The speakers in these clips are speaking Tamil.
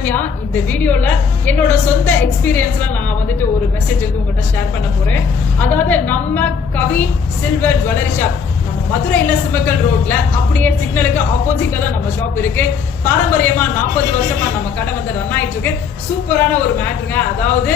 அனன்யா இந்த வீடியோல என்னோட சொந்த எக்ஸ்பீரியன்ஸ்ல நான் வந்துட்டு ஒரு மெசேஜ் வந்து உங்ககிட்ட ஷேர் பண்ண போறேன். அதாவது நம்ம கவி சில்வர் ஜுவல்லரி ஷாப் நம்ம மதுரையில சிமக்கல் ரோட்ல அப்படியே சிக்னலுக்கு ஆப்போசிட்ல தான் நம்ம ஷாப் இருக்கு. பாரம்பரியமா நாற்பது வருஷமா நம்ம கடை வந்து ரன் ஆயிட்டு இருக்கு. சூப்பரான ஒரு மேட்ருங்க அதாவது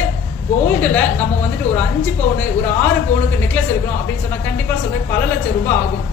கோல்டுல நம்ம வந்துட்டு ஒரு அஞ்சு பவுனு ஒரு ஆறு பவுனுக்கு நெக்லஸ் இருக்கணும் அப்படின்னு சொன்னா கண்டிப்பா சொல்றேன். பல லட்சம் ரூபாய் ஆகும்.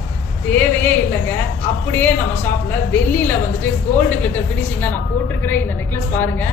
தேவையே இல்லைங்க. அப்படியே நம்ம ஷாப்ல வெள்ளியில வந்துட்டு கோல்டு கிளிட்டர் ஃபினிஷிங்ல நான் போட்டிருக்கிற இந்த நெக்லஸ் பாருங்க.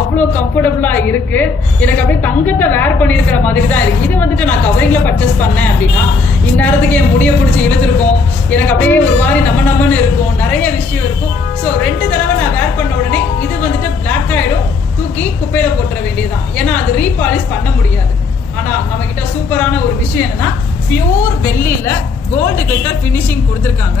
அவ்வளோ கம்ஃபர்டபுளா இருக்கு. எனக்கு அப்படியே தங்கத்தை வேர் பண்ணியிருக்கிற மாதிரி தான் இருக்கு. இது வந்துட்டு நான் கவரிங்ல பர்ச்சேஸ் பண்ணேன் அப்படின்னா இந்நேரத்துக்கு என் முடிய பிடிச்சி இழுத்துருக்கும். எனக்கு அப்படியே ஒரு மாதிரி நம்ம நம்மன்னு இருக்கும். நிறைய விஷயம் இருக்கும். ஸோ ரெண்டு தடவை நான் வேர் பண்ண உடனே இது வந்துட்டு பிளாக் ஆயிடும். தூக்கி குப்பையில போட்டுற வேண்டியதுதான். ஏன்னா அது ரீபாலிஷ் பண்ண முடியாது. ஆனா நம்ம கிட்ட சூப்பரான ஒரு விஷயம் என்னன்னா பியூர் வெள்ளியில கோல்டு கிளிட்டர் ஃபினிஷிங் கொடுத்துருக்காங்க.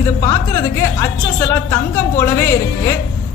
இது பார்க்கறதுக்கு அச்சசலா தங்கம் போலவே இருக்கு.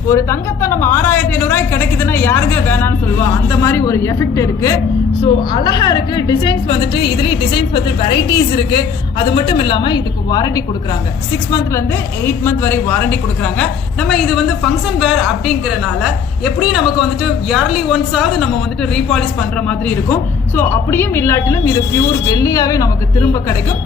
ஒரு தங்கத்தை நம்ம ஆறாயிரத்தி ஐநூறுரூவாய் கிடைக்குதுன்னா யாருங்க வேணாம்னு சொல்லுவா? அந்த மாதிரி ஒரு எஃபெக்ட் இருக்கு. ஸோ அழகா இருக்கு. டிசைன்ஸ் வந்துட்டு இதுலேயும் டிசைன்ஸ் வந்து வெரைட்டிஸ் இருக்கு. அது மட்டும் இல்லாம இதுக்கு வாரண்டி கொடுக்குறாங்க. சிக்ஸ் மந்த்ல இருந்து எயிட் மந்த் வரை வாரண்டி கொடுக்குறாங்க. நம்ம இது வந்து ஃபங்க்ஷன் வேர் அப்படிங்கிறனால எப்படியும் நமக்கு வந்துட்டு இயர்லி ஒன்ஸாவது நம்ம வந்துட்டு ரீபாலிஷ் பண்ற மாதிரி இருக்கும். ஸோ அப்படியும் இல்லாட்டிலும் இது பியூர் வெள்ளியாவே நமக்கு திரும்ப கிடைக்கும்.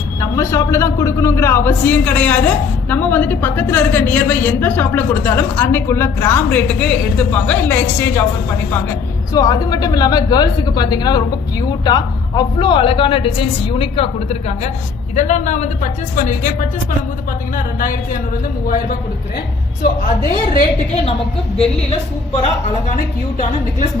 நம்ம ஷாப்ல தான் கொடுக்கணுங்கிற அவசியம் கிடையாது. நம்ம வந்துட்டு பக்கத்துல இருக்க நியர்பை எந்த ஷாப்ல கொடுத்தாலும் அன்னைக்குள்ள கிராம் ரேட்டுக்கு எடுத்துப்பாங்க இல்ல எக்ஸ்சேஞ்ச் ஆஃபர் பண்ணிப்பாங்க. ஸோ அது மட்டும் இல்லாமல் கேர்ள்ஸுக்கு பார்த்தீங்கன்னா ரொம்ப கியூட்டா அவ்வளோ அழகான டிசைன்ஸ் யூனிக்காக கொடுத்துருக்காங்க. இதெல்லாம் நான் வந்து பர்ச்சேஸ் பண்ணியிருக்கேன் பர்ச்சேஸ் பண்ணும்போது பார்த்தீங்கன்னா ரெண்டாயிரத்தி ஐநூறுல மூவாயிரம் ரூபாய் கொடுக்குறேன். ஸோ அதே ரேட்டுக்கே நமக்கு வெள்ளியில் சூப்பராக அழகான கியூட்டான நெக்லஸ்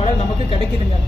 மாடல் நமக்கு கிடைக்குதுங்க.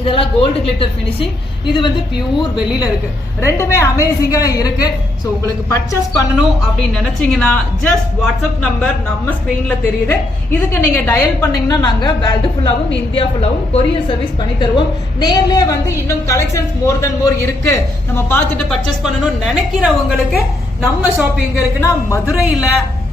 இதெல்லாம் கோல்டு கிளிட்டர் ஃபினிஷிங் இது வந்து பியூர் வெளியில இருக்கு. ரெண்டுமே அமேசிங்காக இருக்கு. ஸோ உங்களுக்கு பர்ச்சேஸ் பண்ணணும் அப்படின்னு நினச்சிங்கன்னா ஜஸ்ட் வாட்ஸ்அப் நம்பர் நம்ம ஸ்க்ரீனில் தெரியுது. இதுக்கு நீங்கள் டயல் பண்ணிங்கன்னா நாங்கள் வேர்ல்டு ஃபுல்லாகவும் இந்தியா ஃபுல்லாகவும் கொரியர் சர்வீஸ் பண்ணி தருவோம். நேர்லேயே வந்து இன்னும் கலெக்ஷன்ஸ் மோர் தென் மோர் இருக்கு. நம்ம பார்த்துட்டு பர்ச்சேஸ் பண்ணணும்னு நினைக்கிறவங்களுக்கு நம்ம ஷாப் எங்கே இருக்குன்னா மதுரையில்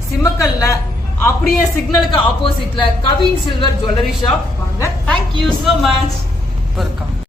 சிமக்கல்ல அப்படியே சிக்னலுக்கு ஆப்போசிட்ல கவின் சில்வர் ஜுவல்லரி ஷாப் வாங்க. தேங்க்யூ சோ மச் पर काम।